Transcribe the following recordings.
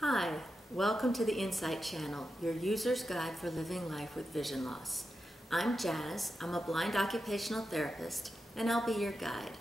Hi, welcome to the Insight Channel, your user's guide for living life with vision loss. I'm Jazz, I'm a blind occupational therapist, and I'll be your guide.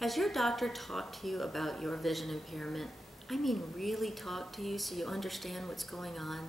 Has your doctor talked to you about your vision impairment? I mean really talked to you so you understand what's going on?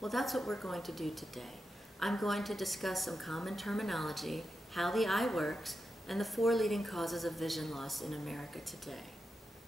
Well, that's what we're going to do today. I'm going to discuss some common terminology, how the eye works, and the four leading causes of vision loss in America today.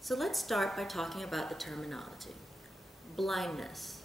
So let's start by talking about the terminology blindness.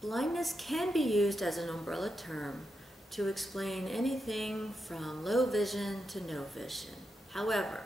Blindness can be used as an umbrella term to explain anything from low vision to no vision. However,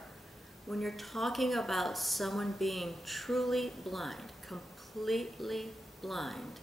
when you're talking about someone being truly blind, completely blind,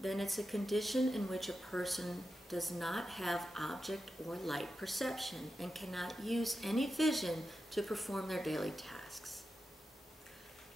then it's a condition in which a person does not have object or light perception and cannot use any vision to perform their daily tasks.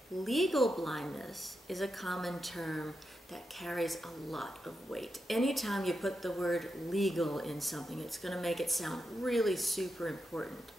Legal blindness is a common term that carries a lot of weight. Anytime you put the word legal in something, it's going to make it sound really super important.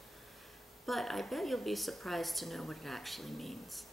But I bet you'll be surprised to know what it actually means.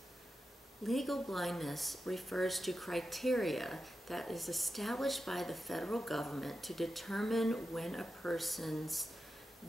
Legal blindness refers to criteria that is established by the federal government to determine when a person's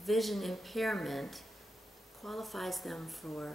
vision impairment qualifies them for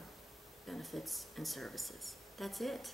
benefits, and services. That's it.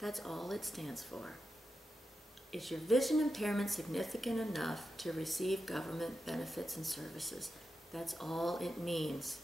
That's all it stands for. Is your vision impairment significant enough to receive government benefits and services? That's all it means.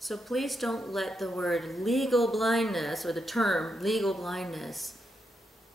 So please don't let the word legal blindness or the term legal blindness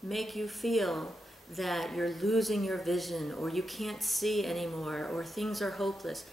make you feel that you're losing your vision or you can't see anymore or things are hopeless.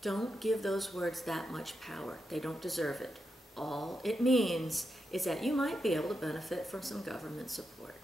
Don't give those words that much power. They don't deserve it. All it means is that you might be able to benefit from some government support.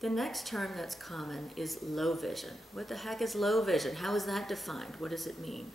The next term that's common is low vision. What the heck is low vision? How is that defined? What does it mean?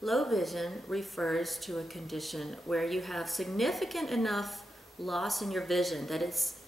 Low vision refers to a condition where you have significant enough loss in your vision that it's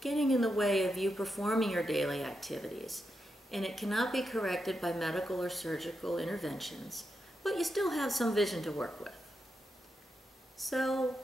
getting in the way of you performing your daily activities. And it cannot be corrected by medical or surgical interventions, but you still have some vision to work with. So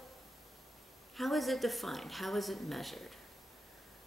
how is it defined? How is it measured?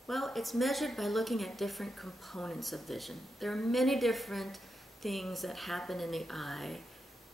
Well, it's measured by looking at different components of vision. There are many different things that happen in the eye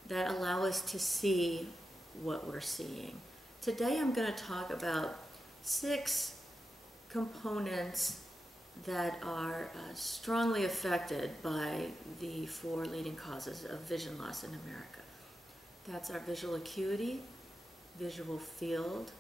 that allow us to see what we're seeing. Today I'm going to talk about six components that are uh, strongly affected by the four leading causes of vision loss in America. That's our visual acuity, visual field,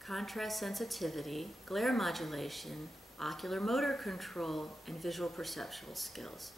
contrast sensitivity, glare modulation, ocular motor control, and visual perceptual skills.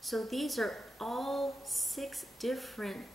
So these are all six different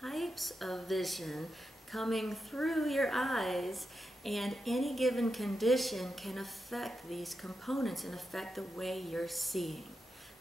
types of vision coming through your eyes and any given condition can affect these components and affect the way you're seeing.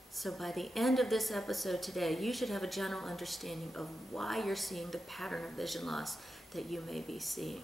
So by the end of this episode today, you should have a general understanding of why you're seeing the pattern of vision loss that you may be seeing.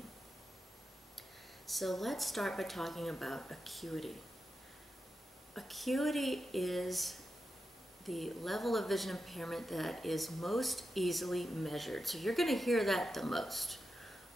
So let's start by talking about acuity. Acuity is the level of vision impairment that is most easily measured. So you're going to hear that the most.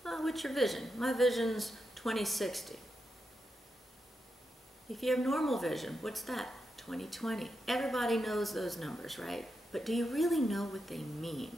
Uh, what's your vision? My vision's 2060. If you have normal vision, what's that? 2020. Everybody knows those numbers, right? But do you really know what they mean?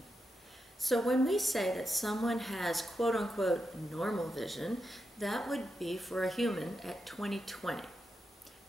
So when we say that someone has quote unquote normal vision, that would be for a human at 2020.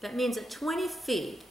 That means at 20 feet,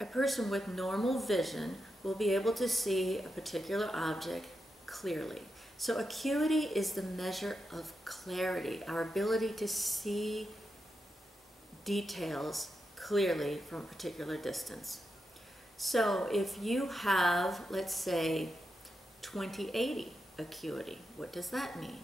a person with normal vision will be able to see a particular object clearly. So acuity is the measure of clarity, our ability to see details clearly from a particular distance. So if you have, let's say, 2080 acuity, what does that mean?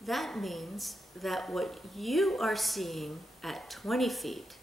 That means that what you are seeing at 20 feet,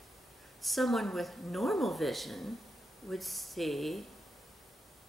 someone with normal vision would see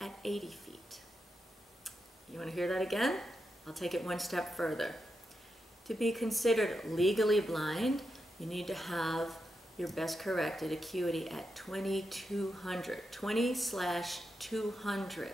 at 80 feet. You want to hear that again? I'll take it one step further. To be considered legally blind, you need to have your best corrected acuity at 2200, 20 slash 200,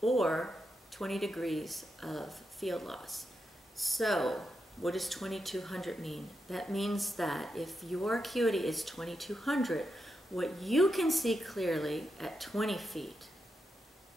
or 20 degrees of field loss. So what does 2200 mean? That means that if your acuity is 2200, what you can see clearly at 20 feet,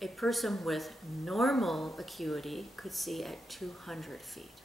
a person with normal acuity could see at 200 feet.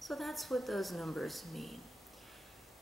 So that's what those numbers mean.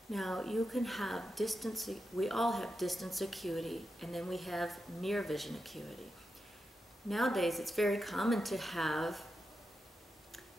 Now you can have distance, we all have distance acuity, and then we have near vision acuity. Nowadays it's very common to have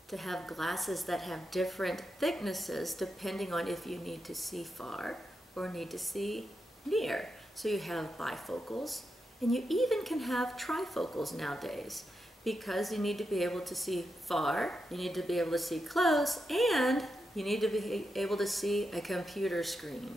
to have glasses that have different thicknesses depending on if you need to see far or need to see near. So you have bifocals, and you even can have trifocals nowadays because you need to be able to see far, you need to be able to see close, and you need to be able to see a computer screen.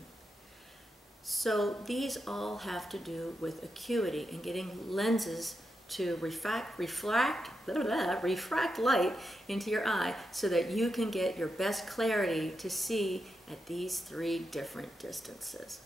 So these all have to do with acuity and getting lenses to refract, refract, blah, blah, blah, refract light into your eye so that you can get your best clarity to see at these three different distances.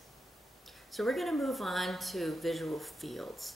So we're going to move on to visual fields.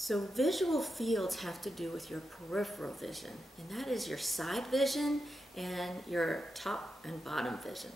So visual fields have to do with your peripheral vision, and that is your side vision and your top and bottom vision.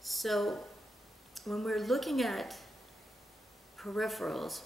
So when we're looking at peripherals,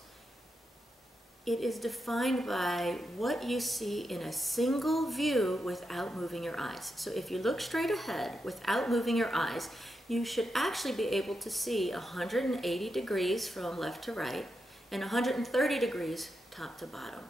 it is defined by what you see in a single view without moving your eyes. So if you look straight ahead without moving your eyes, you should actually be able to see 180 degrees from left to right and 130 degrees top to bottom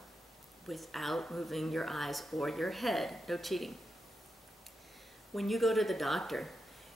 without moving your eyes or your head. No cheating. When you go to the doctor,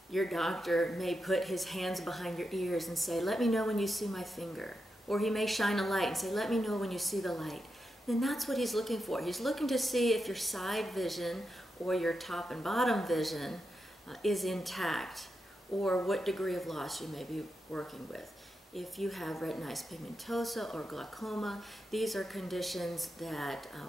your doctor may put his hands behind your ears and say, let me know when you see my finger. Or he may shine a light and say, let me know when you see the light. Then that's what he's looking for. He's looking to see if your side vision or your top and bottom vision uh, is intact or what degree of loss you may be working with. If you have retinitis pigmentosa or glaucoma, these are conditions that uh,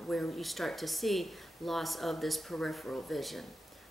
where you start to see loss of this peripheral vision.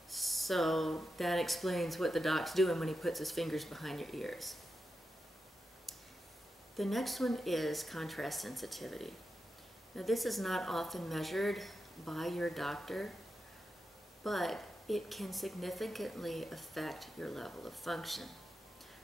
So that explains what the doc's doing when he puts his fingers behind your ears. The next one is contrast sensitivity. Now this is not often measured by your doctor, but it can significantly affect your level of function.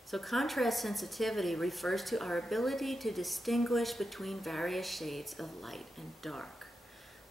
So contrast sensitivity refers to our ability to distinguish between various shades of light and dark.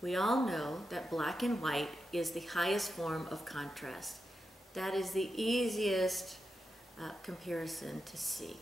We all know that black and white is the highest form of contrast. That is the easiest uh, comparison to see.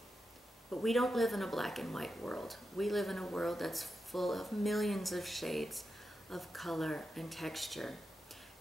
But we don't live in a black and white world. We live in a world that's full of millions of shades of color and texture.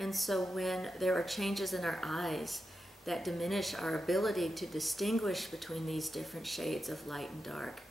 And so when there are changes in our eyes that diminish our ability to distinguish between these different shades of light and dark,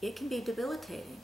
it can be debilitating.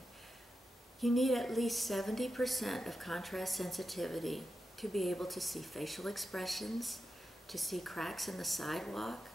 You need at least 70% of contrast sensitivity to be able to see facial expressions, to see cracks in the sidewalk,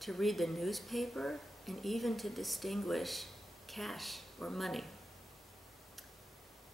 to read the newspaper, and even to distinguish cash or money.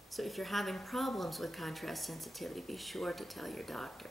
So if you're having problems with contrast sensitivity, be sure to tell your doctor.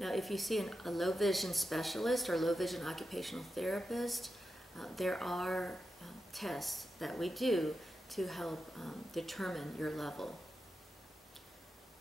Now, if you see an, a low vision specialist or low vision occupational therapist, uh, there are um, tests that we do to help um, determine your level.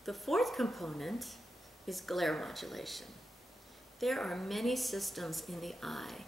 The fourth component is glare modulation. There are many systems in the eye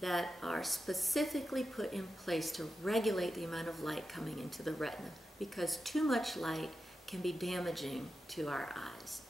that are specifically put in place to regulate the amount of light coming into the retina because too much light can be damaging to our eyes.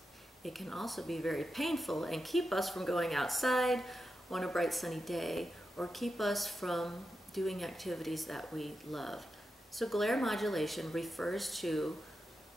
It can also be very painful and keep us from going outside on a bright sunny day or keep us from doing activities that we love. So glare modulation refers to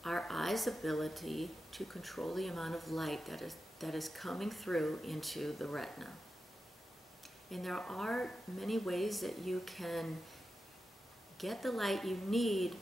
our eye's ability to control the amount of light that is, that is coming through into the retina. And there are many ways that you can get the light you need,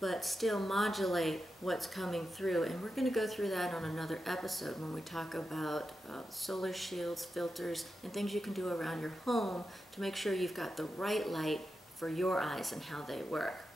but still modulate what's coming through. And we're going to go through that on another episode when we talk about uh, solar shields, filters, and things you can do around your home to make sure you've got the right light for your eyes and how they work.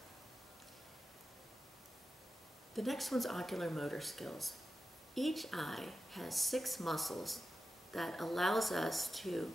The next one's ocular motor skills. Each eye has six muscles that allows us to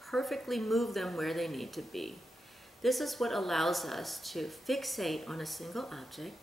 perfectly move them where they need to be. This is what allows us to fixate on a single object,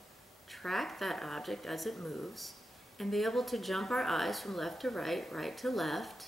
track that object as it moves, and be able to jump our eyes from left to right, right to left,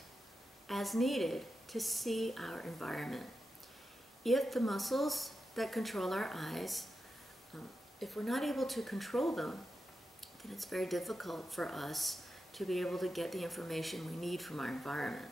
as needed to see our environment. If the muscles that control our eyes, um, if we're not able to control them, then it's very difficult for us to be able to get the information we need from our environment.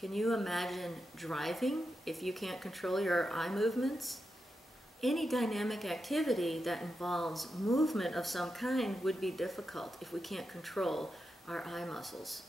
Can you imagine driving if you can't control your eye movements? Any dynamic activity that involves movement of some kind would be difficult if we can't control our eye muscles.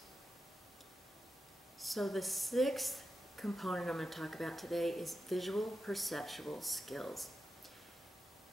So the sixth component I'm going to talk about today is visual perceptual skills.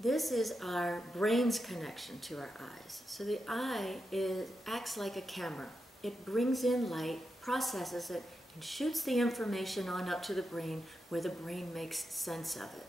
This is our brain's connection to our eyes. So the eye is, acts like a camera. It brings in light, processes it, and shoots the information on up to the brain where the brain makes sense of it.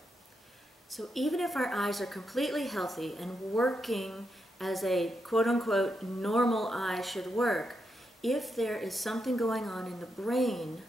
So even if our eyes are completely healthy and working as a quote unquote normal eye should work, if there is something going on in the brain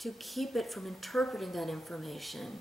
to keep it from interpreting that information,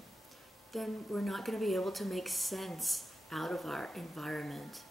then we're not going to be able to make sense out of our environment.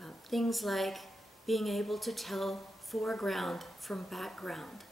Uh, things like being able to tell foreground from background,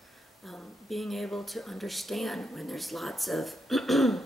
um, being able to understand when there's lots of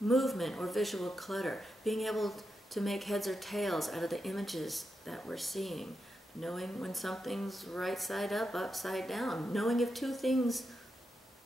movement or visual clutter, being able to make heads or tails out of the images that we're seeing, knowing when something's right side up, upside down, knowing if two things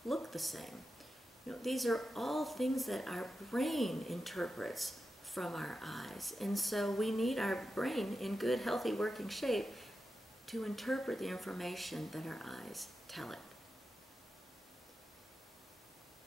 look the same. You know, these are all things that our brain interprets from our eyes. And so we need our brain in good, healthy working shape to interpret the information that our eyes tell it.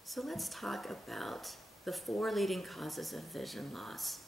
So let's talk about the four leading causes of vision loss.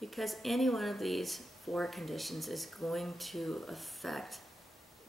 Because any one of these four conditions is going to affect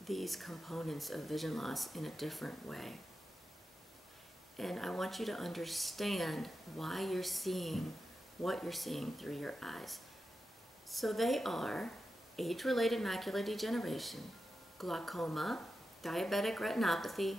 these components of vision loss in a different way. And I want you to understand why you're seeing what you're seeing through your eyes. So they are age-related macular degeneration, glaucoma, diabetic retinopathy,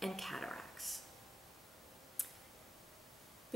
and cataracts.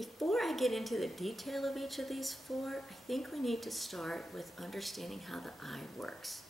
Before I get into the detail of each of these four, I think we need to start with understanding how the eye works.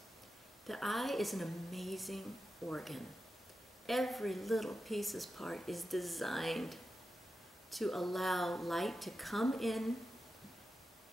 The eye is an amazing organ. Every little piece's part is designed to allow light to come in,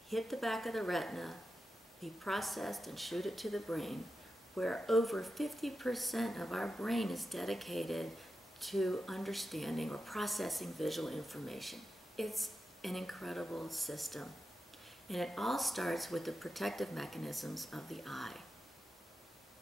hit the back of the retina, be processed and shoot it to the brain, where over 50% of our brain is dedicated to understanding or processing visual information. It's an incredible system. And it all starts with the protective mechanisms of the eye.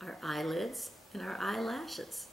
Our eyelids and our eyelashes.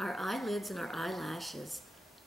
Our eyelids and our eyelashes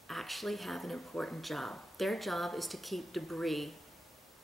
actually have an important job. Their job is to keep debris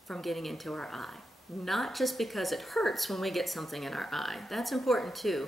from getting into our eye. Not just because it hurts when we get something in our eye, that's important too,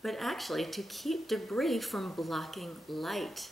but actually to keep debris from blocking light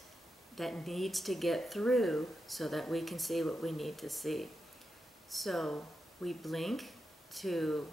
that needs to get through so that we can see what we need to see. So we blink to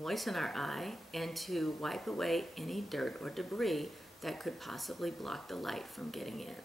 moisten our eye and to wipe away any dirt or debris that could possibly block the light from getting in.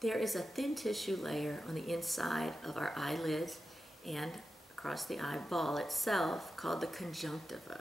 There is a thin tissue layer on the inside of our eyelids and across the eyeball itself called the conjunctiva.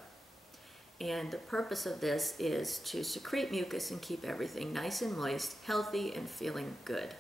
And the purpose of this is to secrete mucus and keep everything nice and moist, healthy, and feeling good.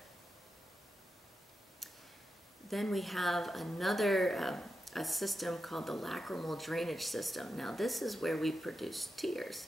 Then we have another uh, a system called the lacrimal drainage system. Now this is where we produce tears.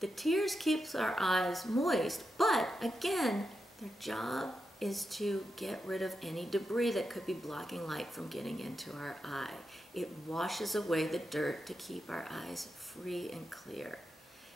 The tears keeps our eyes moist, but again, their job is to get rid of any debris that could be blocking light from getting into our eye. It washes away the dirt to keep our eyes free and clear.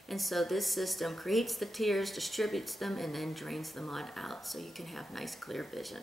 And so this system creates the tears, distributes them, and then drains them on out so you can have nice clear vision.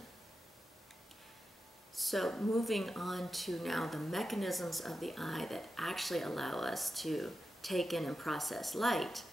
So moving on to now the mechanisms of the eye that actually allow us to take in and process light.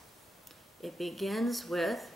It begins with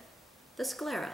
the sclera.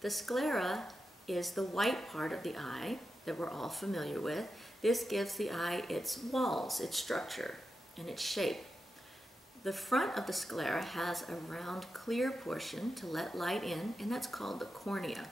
The sclera is the white part of the eye that we're all familiar with. This gives the eye its walls, its structure, and its shape. The front of the sclera has a round clear portion to let light in, and that's called the cornea.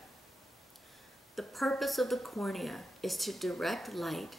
The purpose of the cornea is to direct light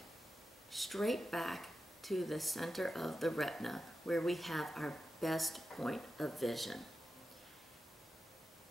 straight back to the center of the retina where we have our best point of vision.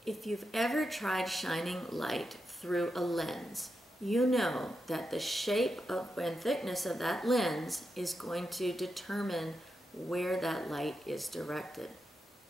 If you've ever tried shining light through a lens, you know that the shape of and thickness of that lens is going to determine where that light is directed.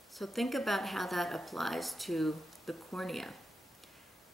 So think about how that applies to the cornea.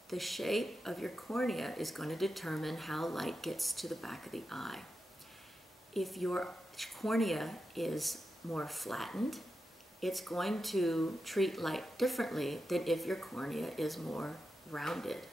The shape of your cornea is going to determine how light gets to the back of the eye. If your cornea is more flattened, it's going to treat light differently than if your cornea is more rounded.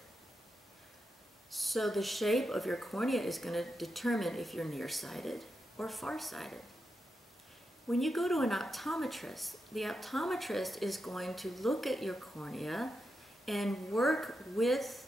So the shape of your cornea is going to determine if you're nearsighted or farsighted. When you go to an optometrist, the optometrist is going to look at your cornea and work with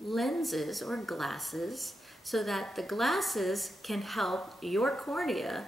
lenses or glasses so that the glasses can help your cornea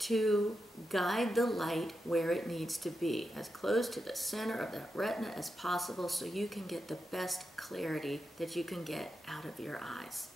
to guide the light where it needs to be, as close to the center of that retina as possible so you can get the best clarity that you can get out of your eyes.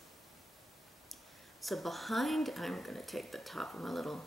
So behind, I'm going to take the top of my little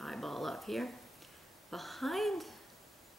eyeball up here. Behind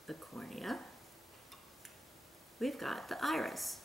the cornea, we've got the iris.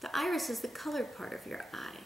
The iris is the colored part of your eye.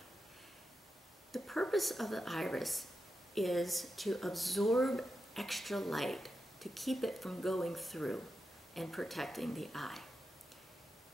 The purpose of the iris is to absorb extra light to keep it from going through and protecting the eye.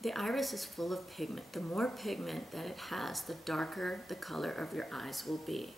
The iris is full of pigment. The more pigment that it has, the darker the color of your eyes will be.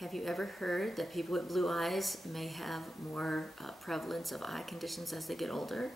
Have you ever heard that people with blue eyes may have more uh, prevalence of eye conditions as they get older?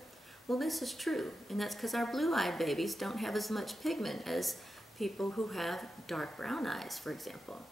Well, this is true, and that's because our blue-eyed babies don't have as much pigment as people who have dark brown eyes, for example.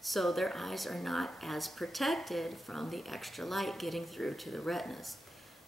So their eyes are not as protected from the extra light getting through to the retinas.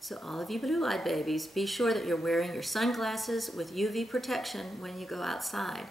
So all of you blue-eyed babies, be sure that you're wearing your sunglasses with UV protection when you go outside.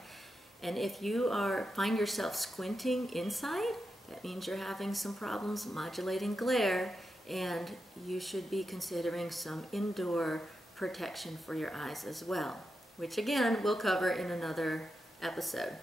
And if you are find yourself squinting inside, that means you're having some problems modulating glare and you should be considering some indoor protection for your eyes as well, which again we'll cover in another episode.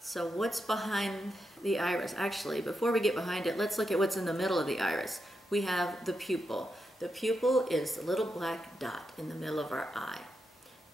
So what's behind the iris? Actually, before we get behind it, let's look at what's in the middle of the iris. We have the pupil. The pupil is the little black dot in the middle of our eye.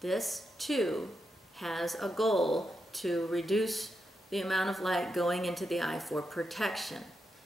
This too has a goal to reduce the amount of light going into the eye for protection.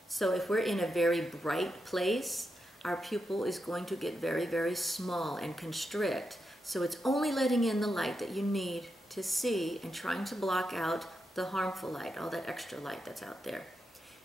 So if we're in a very bright place, our pupil is going to get very, very small and constrict. So it's only letting in the light that you need to see and trying to block out the harmful light, all that extra light that's out there.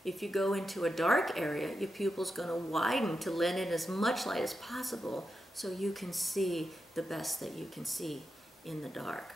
If you go into a dark area, your pupil's going to widen to let in as much light as possible so you can see the best that you can see in the dark.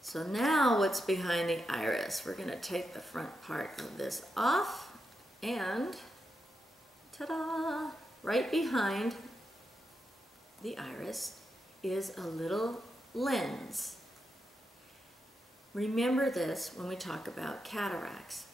So now what's behind the iris? We're going to take the front part of this off and ta-da! Right behind the iris is a little lens. Remember this when we talk about cataracts.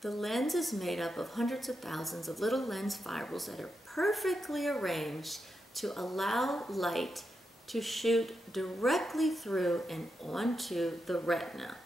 The lens is made up of hundreds of thousands of little lens fibrils that are perfectly arranged to allow light to shoot directly through and onto the retina.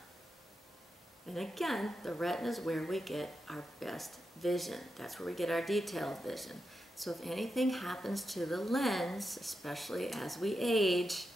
And again, the retina is where we get our best vision. That's where we get our detailed vision. So if anything happens to the lens, especially as we age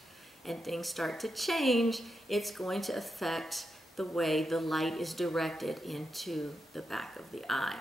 and things start to change, it's going to affect the way the light is directed into the back of the eye.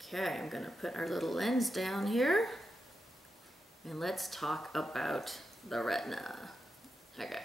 Okay, I'm going to put our little lens down here. And let's talk about the retina. Okay.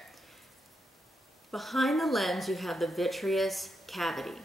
Behind the lens, you have the vitreous cavity.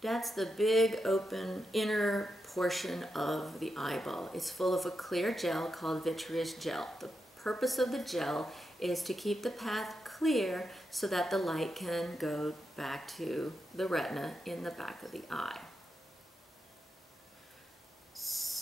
That's the big open inner portion of the eyeball. It's full of a clear gel called vitreous gel. The purpose of the gel is to keep the path clear so that the light can go back to the retina in the back of the eye.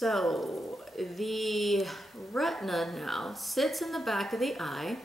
So the retina now sits in the back of the eye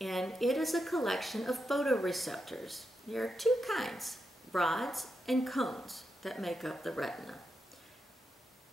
and it is a collection of photoreceptors. There are two kinds, rods and cones that make up the retina.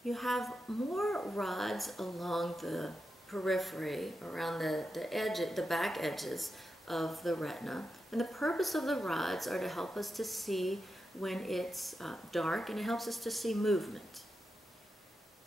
You have more rods along the periphery, around the, the edge, the back edges of the retina. And the purpose of the rods are to help us to see when it's uh, dark and it helps us to see movement.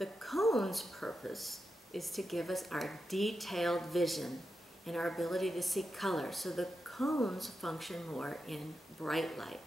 The cone's purpose is to give us our detailed vision and our ability to see color. So the cones function more in bright light.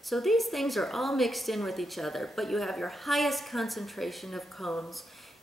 So these things are all mixed in with each other, but you have your highest concentration of cones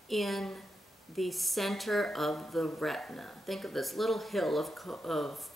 in the center of the retina. Think of this little hill of, of,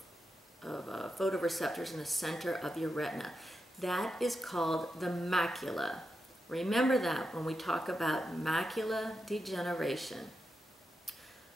of uh, photoreceptors in the center of your retina. That is called the macula. Remember that when we talk about macula degeneration.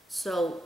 So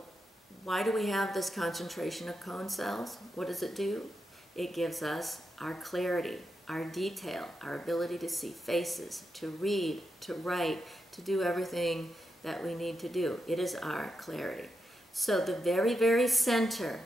why do we have this concentration of cone cells? What does it do? It gives us our clarity, our detail, our ability to see faces, to read, to write, to do everything that we need to do. It is our clarity. So the very, very center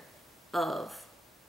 of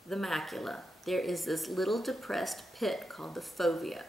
the macula, there is this little depressed pit called the fovea.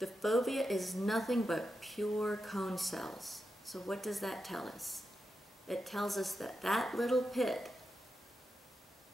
The fovea is nothing but pure cone cells. So what does that tell us? It tells us that that little pit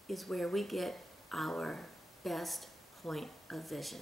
is where we get our best point of vision.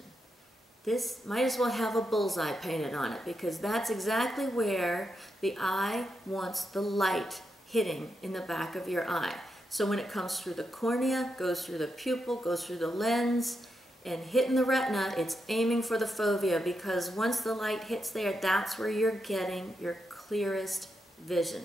This might as well have a bullseye painted on it because that's exactly where the eye wants the light hitting in the back of your eye. So when it comes through the cornea, goes through the pupil, goes through the lens, and hitting the retina, it's aiming for the fovea because once the light hits there, that's where you're getting your clearest vision.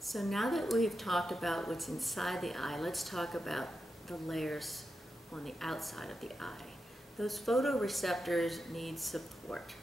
So now that we've talked about what's inside the eye, let's talk about the layers on the outside of the eye. Those photoreceptors need support.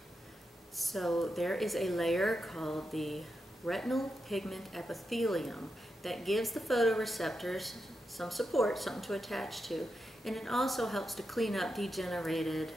So there is a layer called the retinal pigment epithelium that gives the photoreceptors some support, something to attach to, and it also helps to clean up degenerated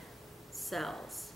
cells.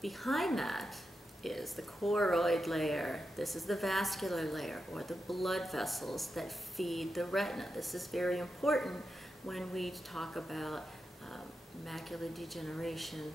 Behind that is the choroid layer. This is the vascular layer or the blood vessels that feed the retina. This is very important when we talk about um, macular degeneration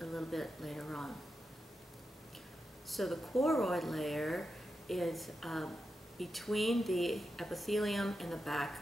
a little bit later on. So the choroid layer is um, between the epithelium and the back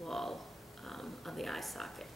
wall um, of the eye socket.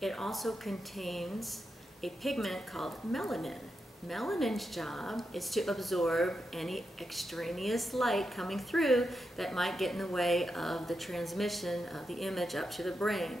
It also contains a pigment called melanin. Melanin's job is to absorb any extraneous light coming through that might get in the way of the transmission of the image up to the brain.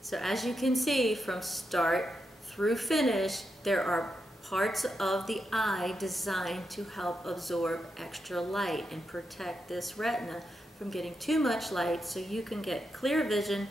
So as you can see from start through finish, there are parts of the eye designed to help absorb extra light and protect this retina from getting too much light so you can get clear vision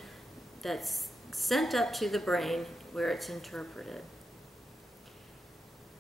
that's sent up to the brain where it's interpreted.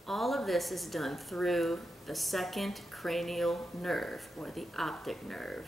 All of this is done through the second cranial nerve, or the optic nerve.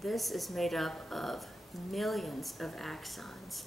This is made up of millions of axons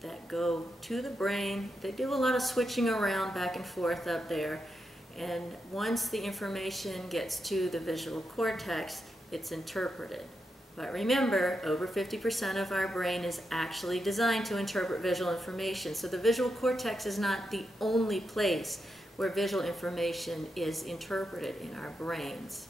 that go to the brain. They do a lot of switching around back and forth up there. And once the information gets to the visual cortex, it's interpreted. But remember, over 50% of our brain is actually designed to interpret visual information. So the visual cortex is not the only place where visual information is interpreted in our brains.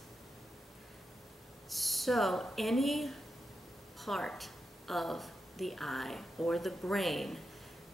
So any part of the eye or the brain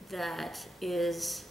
that is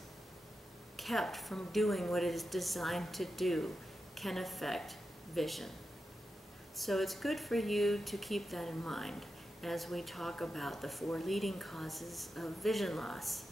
kept from doing what it is designed to do can affect vision. So it's good for you to keep that in mind as we talk about the four leading causes of vision loss.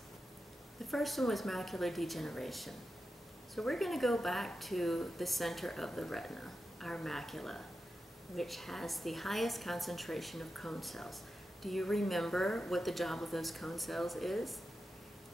The first one was macular degeneration. So we're going to go back to the center of the retina, our macula, which has the highest concentration of cone cells. Do you remember what the job of those cone cells is?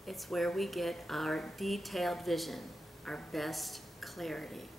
It's where we get our detailed vision, our best clarity.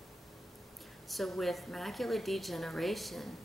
So with macular degeneration,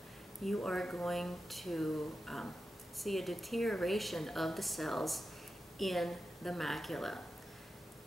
you are going to um, see a deterioration of the cells in the macula.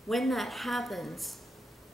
When that happens,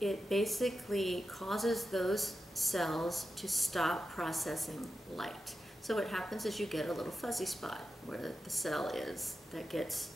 it basically causes those cells to stop processing light. So what happens is you get a little fuzzy spot where the cell is that gets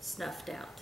snuffed out.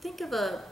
Think of a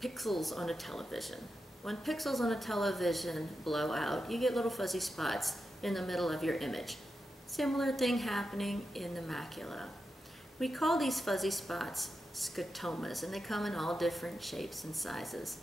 pixels on a television. When pixels on a television blow out, you get little fuzzy spots in the middle of your image. Similar thing happening in the macula. We call these fuzzy spots scotomas, and they come in all different shapes and sizes.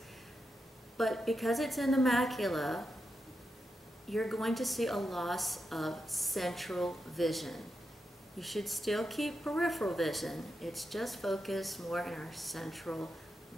But because it's in the macula, you're going to see a loss of central vision. You should still keep peripheral vision. It's just focused more in our central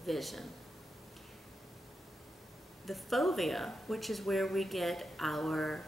vision. The fovea, which is where we get our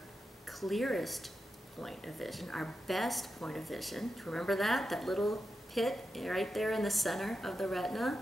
clearest point of vision, our best point of vision. Remember that? That little pit right there in the center of the retina?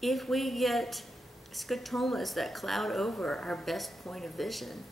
If we get scotomas that cloud over our best point of vision,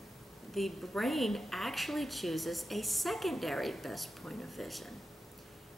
the brain actually chooses a secondary best point of vision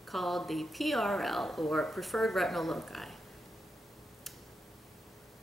called the PRL or preferred retinal loci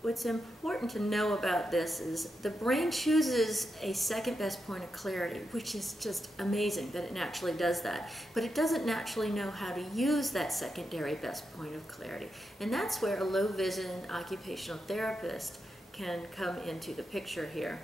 what's important to know about this is the brain chooses a second best point of clarity, which is just amazing that it naturally does that. But it doesn't naturally know how to use that secondary best point of clarity. And that's where a low vision occupational therapist can come into the picture here.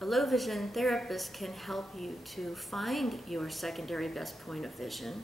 A low vision therapist can help you to find your secondary best point of vision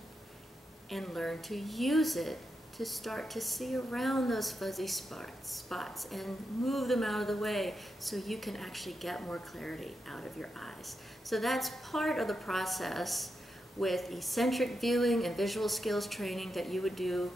and learn to use it to start to see around those fuzzy spots, spots and move them out of the way so you can actually get more clarity out of your eyes. So that's part of the process with eccentric viewing and visual skills training that you would do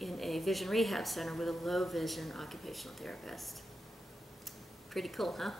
in a vision rehab center with a low vision occupational therapist. Pretty cool, huh?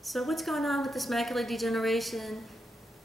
So what's going on with this macular degeneration?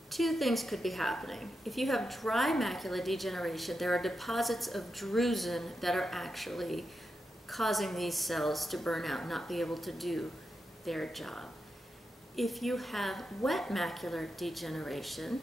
Two things could be happening. If you have dry macular degeneration, there are deposits of drusen that are actually causing these cells to burn out, not be able to do their job. If you have wet macular degeneration,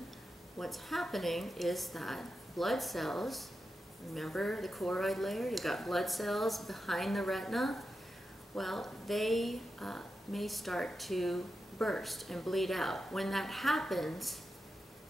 what's happening is that blood cells, remember the choroid layer, you've got blood cells behind the retina, well, they uh, may start to burst and bleed out. When that happens,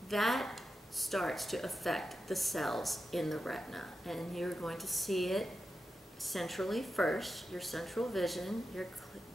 that starts to affect the cells in the retina. And you're going to see it centrally first. Your central vision, your,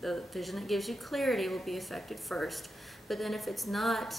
the vision that gives you clarity will be affected first. But then if it's not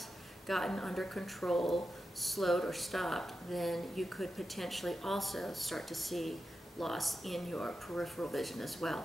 gotten under control, slowed or stopped, then you could potentially also start to see loss in your peripheral vision as well.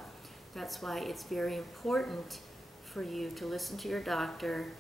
That's why it's very important for you to listen to your doctor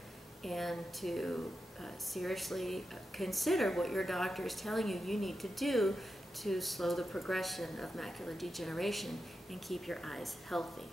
and to uh, seriously consider what your doctor is telling you you need to do to slow the progression of macular degeneration and keep your eyes healthy.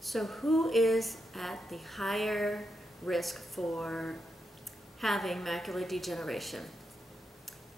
So who is at the higher risk for having macular degeneration?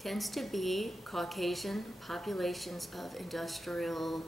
Tends to be Caucasian populations of industrial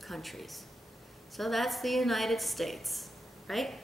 countries. So that's the United States, right?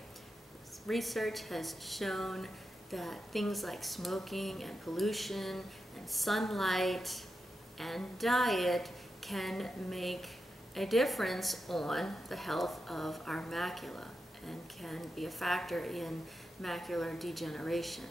Research has shown that things like smoking and pollution and sunlight and diet can make a difference on the health of our macula and can be a factor in macular degeneration.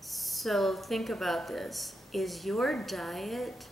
So think about this. Is your diet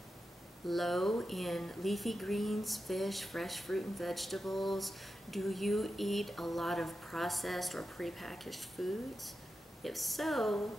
low in leafy greens, fish, fresh fruit and vegetables? Do you eat a lot of processed or prepackaged foods? If so,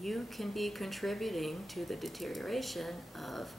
you can be contributing to the deterioration of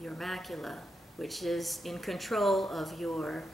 your macula, which is in control of your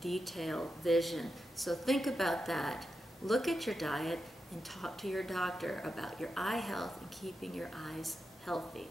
detailed vision. So think about that. Look at your diet and talk to your doctor about your eye health and keeping your eyes healthy.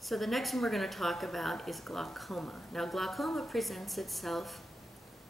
So the next one we're going to talk about is glaucoma. Now glaucoma presents itself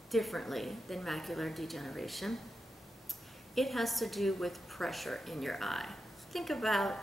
differently than macular degeneration. It has to do with pressure in your eye. Think about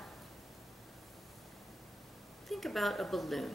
think about a balloon.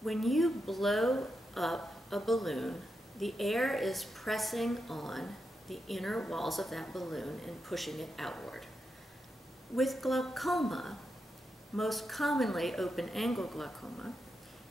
When you blow up a balloon, the air is pressing on the inner walls of that balloon and pushing it outward. With glaucoma, most commonly open angle glaucoma,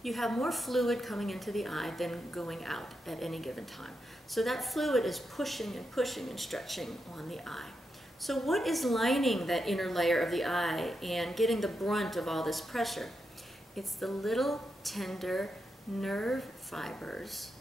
you have more fluid coming into the eye than going out at any given time. So that fluid is pushing and pushing and stretching on the eye. So what is lining that inner layer of the eye and getting the brunt of all this pressure? It's the little tender nerve fibers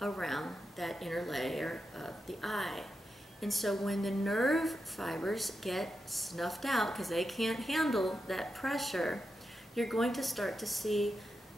around that inner layer of the eye. And so when the nerve fibers get snuffed out because they can't handle that pressure, you're going to start to see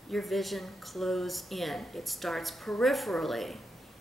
your vision close in. It starts peripherally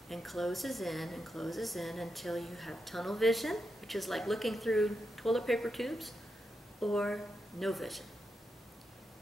and closes in and closes in until you have tunnel vision, which is like looking through toilet paper tubes, or no vision.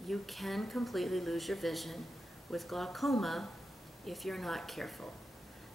You can completely lose your vision with glaucoma if you're not careful.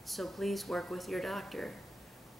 So please work with your doctor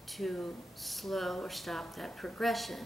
to slow or stop that progression.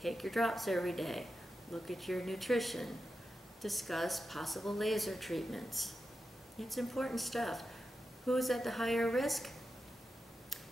Take your drops every day. Look at your nutrition. Discuss possible laser treatments. It's important stuff. Who's at the higher risk?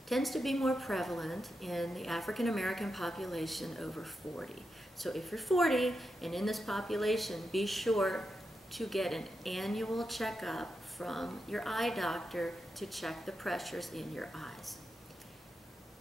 Tends to be more prevalent in the African American population over 40. So if you're 40 and in this population, be sure to get an annual checkup from your eye doctor to check the pressures in your eyes.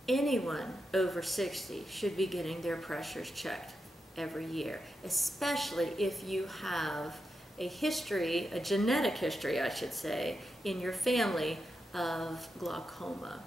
Anyone over 60 should be getting their pressures checked every year, especially if you have a history, a genetic history, I should say, in your family of glaucoma.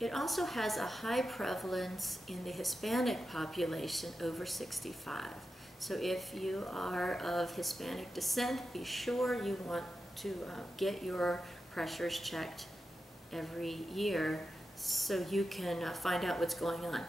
It also has a high prevalence in the Hispanic population over 65. So if you are of Hispanic descent, be sure you want to uh, get your pressures checked every year so you can uh, find out what's going on.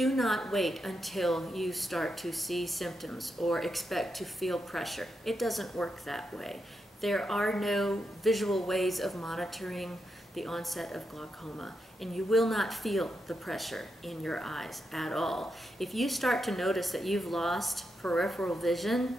Do not wait until you start to see symptoms or expect to feel pressure. It doesn't work that way. There are no visual ways of monitoring the onset of glaucoma, and you will not feel the pressure in your eyes at all. If you start to notice that you've lost peripheral vision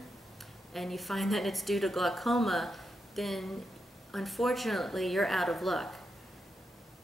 and you find that it's due to glaucoma, then unfortunately you're out of luck.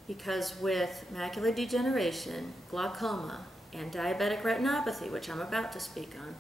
Because with macular degeneration, glaucoma, and diabetic retinopathy, which I'm about to speak on,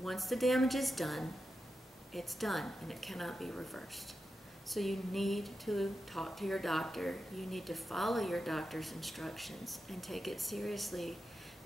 once the damage is done, it's done and it cannot be reversed. So you need to talk to your doctor. You need to follow your doctor's instructions and take it seriously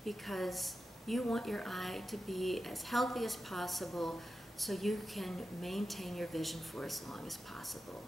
because you want your eye to be as healthy as possible so you can maintain your vision for as long as possible.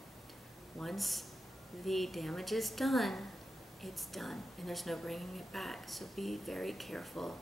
Once the damage is done, it's done and there's no bringing it back. So be very careful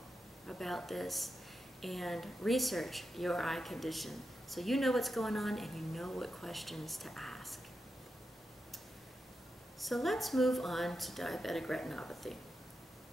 about this and research your eye condition so you know what's going on and you know what questions to ask. So let's move on to diabetic retinopathy.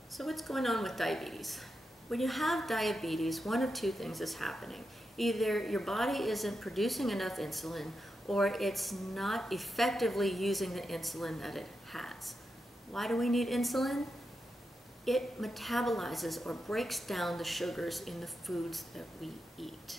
So what's going on with diabetes? When you have diabetes, one of two things is happening. Either your body isn't producing enough insulin or it's not effectively using the insulin that it has. Why do we need insulin? It metabolizes or breaks down the sugars in the foods that we eat.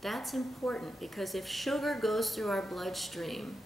That's important because if sugar goes through our bloodstream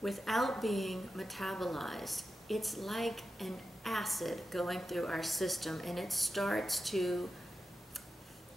without being metabolized, it's like an acid going through our system and it starts to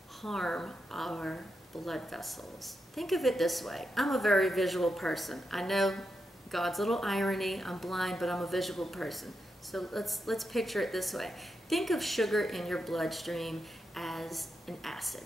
harm our blood vessels. Think of it this way. I'm a very visual person. I know God's little irony. I'm blind, but I'm a visual person. So let's let's picture it this way. Think of sugar in your bloodstream as an acid.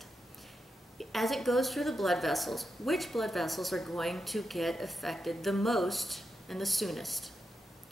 As it goes through the blood vessels, which blood vessels are going to get affected the most and the soonest?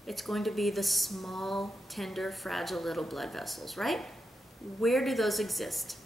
It's going to be the small, tender, fragile little blood vessels, right? Where do those exist?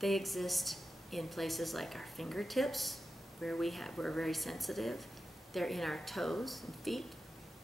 They exist in places like our fingertips, where we have, we're very sensitive. They're in our toes and feet.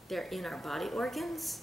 They're in our body organs.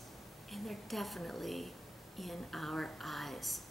And they're definitely in our eyes.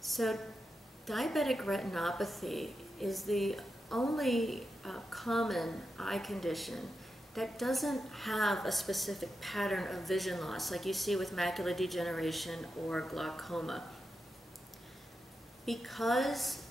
So diabetic retinopathy is the only uh, common eye condition that doesn't have a specific pattern of vision loss like you see with macular degeneration or glaucoma. Because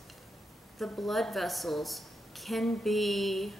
the blood vessels can be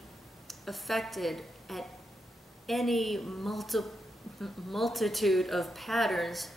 affected at any multi multitude of patterns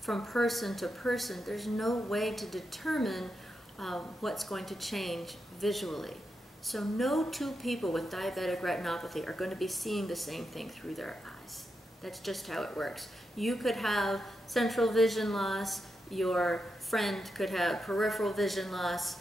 from person to person. There's no way to determine uh, what's going to change visually. So no two people with diabetic retinopathy are going to be seeing the same thing through their eyes. That's just how it works. You could have central vision loss, your friend could have peripheral vision loss,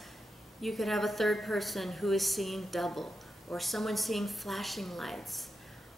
you could have a third person who is seeing double, or someone seeing flashing lights,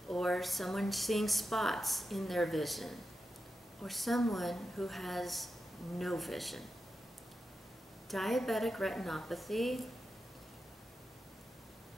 or someone seeing spots in their vision. or someone who has no vision. Diabetic retinopathy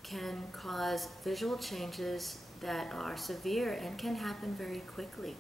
can cause visual changes that are severe and can happen very quickly.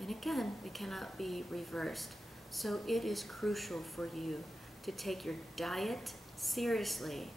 And again, it cannot be reversed. So it is crucial for you to take your diet seriously.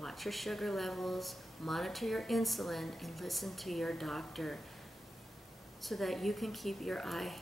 Watch your sugar levels, monitor your insulin, and listen to your doctor so that you can keep your eye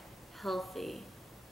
healthy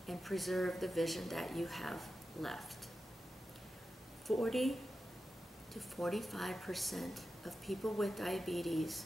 and preserve the vision that you have left. 40 to 45% of people with diabetes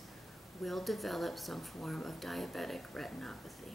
will develop some form of diabetic retinopathy.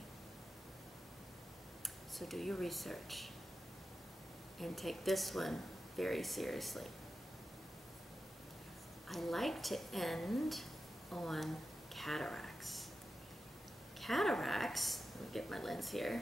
So do your research and take this one very seriously. I like to end on cataracts. Cataracts, let me get my lens here,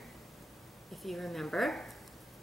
if you remember,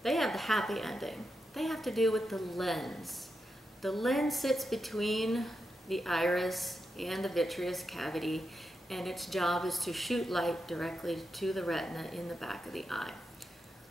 they have the happy ending. They have to do with the lens. The lens sits between the iris and the vitreous cavity, and its job is to shoot light directly to the retina in the back of the eye.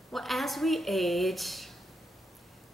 Well, as we age,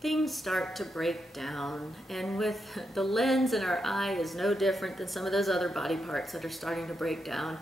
things start to break down, and with the lens in our eye is no different than some of those other body parts that are starting to break down.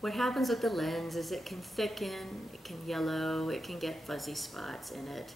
What happens with the lens is it can thicken, it can yellow, it can get fuzzy spots in it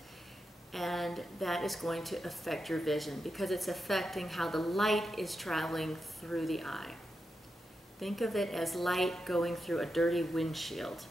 and that is going to affect your vision because it's affecting how the light is traveling through the eye. Think of it as light going through a dirty windshield.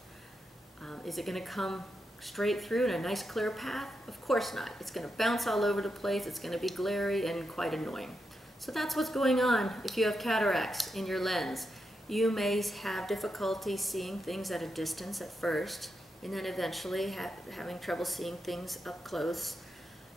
Um, is it going to come straight through in a nice clear path? Of course not. It's going to bounce all over the place. It's going to be glary and quite annoying. So that's what's going on if you have cataracts in your lens. You may have difficulty seeing things at a distance at first and then eventually ha having trouble seeing things up close.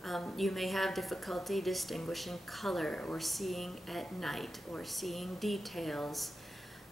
Um, you may have difficulty distinguishing color or seeing at night or seeing details.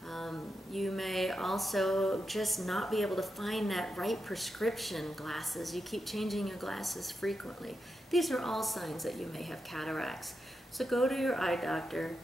Um, you may also just not be able to find that right prescription glasses. You keep changing your glasses frequently. These are all signs that you may have cataracts. So go to your eye doctor.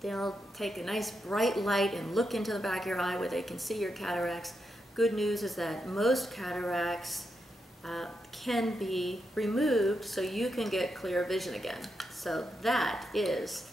They'll take a nice bright light and look into the back of your eye where they can see your cataracts good news is that most cataracts uh, can be removed so you can get clear vision again. So that is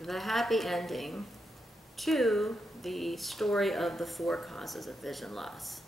the happy ending to the story of the four causes of vision loss.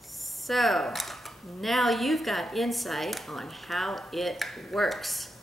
So now you've got insight on how it works.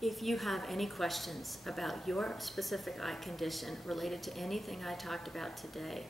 If you have any questions about your specific eye condition related to anything I talked about today,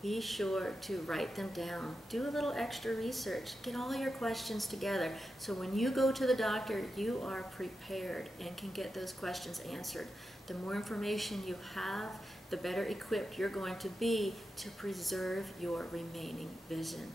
be sure to write them down. Do a little extra research. Get all your questions together so when you go to the doctor, you are prepared and can get those questions answered. The more information you have, the better equipped you're going to be to preserve your remaining vision.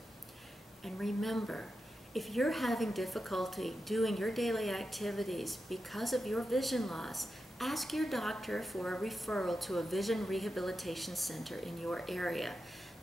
And remember, if you're having difficulty doing your daily activities because of your vision loss, ask your doctor for a referral to a vision rehabilitation center in your area.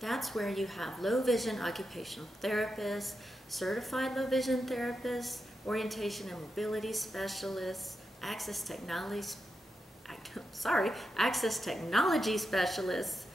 That's where you have low vision occupational therapists, certified low vision therapists, orientation and mobility specialists, access technology, sorry, access technology specialists,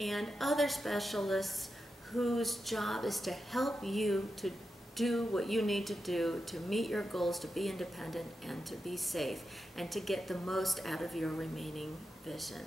and other specialists whose job is to help you to do what you need to do to meet your goals, to be independent and to be safe, and to get the most out of your remaining vision.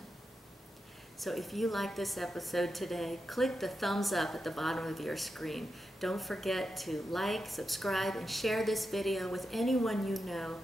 So if you like this episode today, click the thumbs up at the bottom of your screen. Don't forget to like, subscribe, and share this video with anyone you know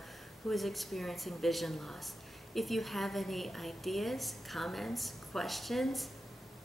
who is experiencing vision loss. If you have any ideas, comments, questions,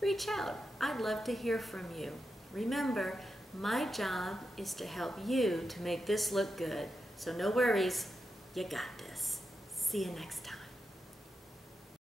reach out. I'd love to hear from you. Remember, my job is to help you to make this look good. So no worries, you got this. See you next time.